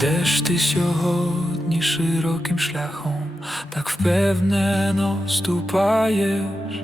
Йдеш ти сьогодні широким шляхом, так впевнено ступаєш,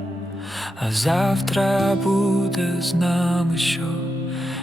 а завтра буде з нами що?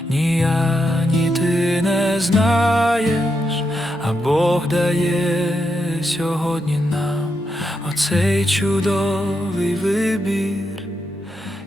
Ні я, ні ти не знаєш, а Бог дає сьогодні нам оцей чудовий вибір,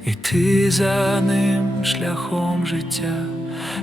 і ти за ним шляхом життя,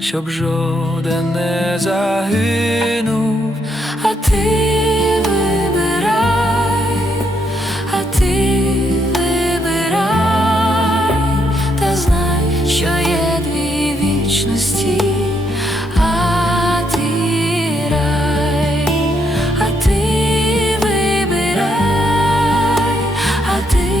щоб жоден не загинув,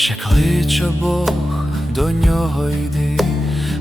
ще кличе Бог, до нього йди,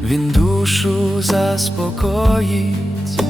він душу заспокоїть,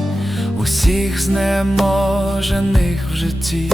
усіх знеможених в житті,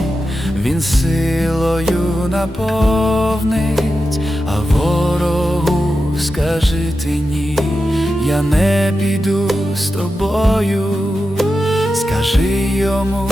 він силою наповнить, а ворогу скажи ти ні, я не піду з тобою, скажи йому,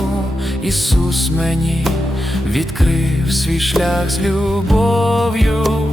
Ісус мені відкрив свій шлях з любов'ю.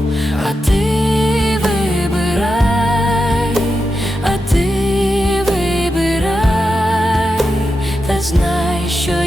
А ти вибирай, а ти вибирай, та знай, що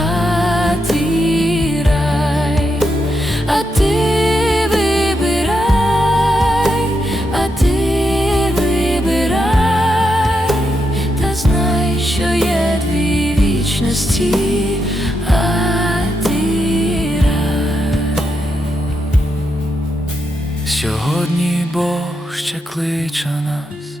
Сьогодні Бог ще кличе нас,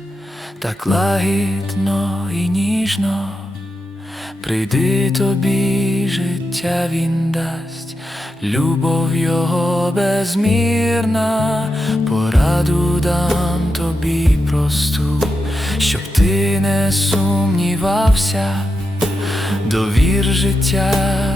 так лагідно і ніжно, прийди тобі, життя він дасть, любов його безмірна, пораду дам тобі просту, щоб ти не сумнівався, довір життя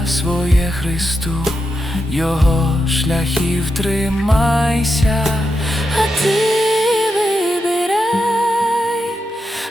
своє Христу його шляхів тримайся, а ти вибирай,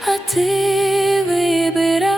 а ти вибирай,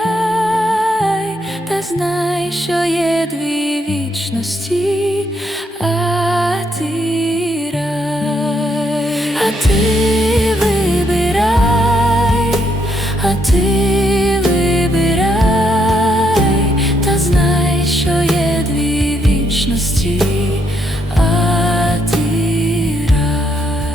та знай, що є дві вічності, а ти рай, а ти вибирай, а ти.